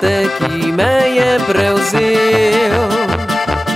ki me je prevzel.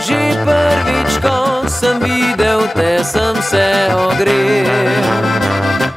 Že prvič, ko sem videl te, sem se ogrel.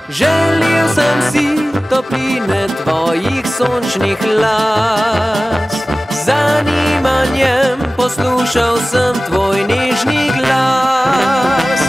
Želel sem si topline tvojih sončnih las. Zanimanjem poslušal sem tvoj nežni glas.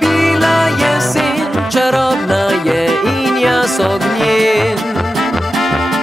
Bila jesen, čarobna je in jaz ognjen.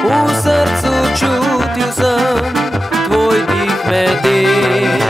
V srcu čutil sem tvoj dih meden.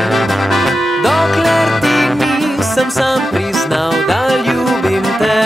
Dokler ti nisem sam priznal, da ljubim te.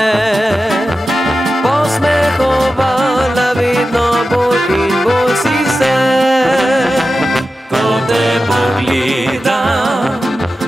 Posmehovala vedno bolj in bolj si se. Ko te pogledam,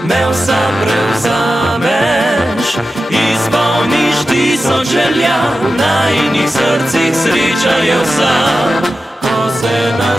me vsa prevzameš, izpolniš tisoč želja, v najnih srcih sreča je vsa.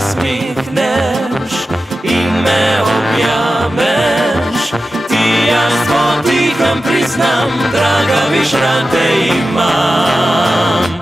Nasmihneš in me objameš, ti jaz potihem priznam, draga viš rade imam.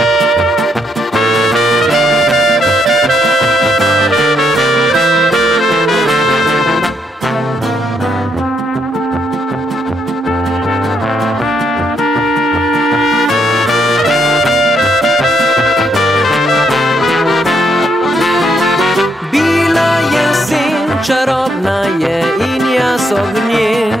Čarobna je in jaz ognjen.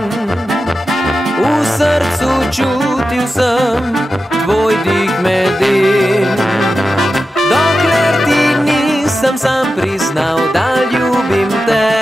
V srcu čutil sem tvoj dih meden. Dokler ti nisem sam priznal, da ljubim te.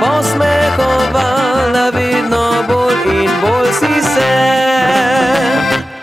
Posmehovala vedno bolj in bolj si se.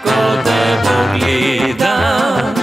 Ko te pogledam,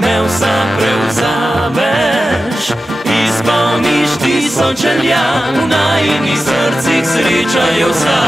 me vsa prevzameš, izpolniš tisoč želja, v najnih srcih sreča je vsa.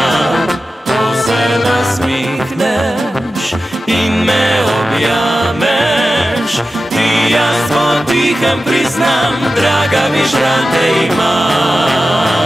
Ko se nasmihneš in me objameš, ti jaz potihem priznam, draga mi žrate imam.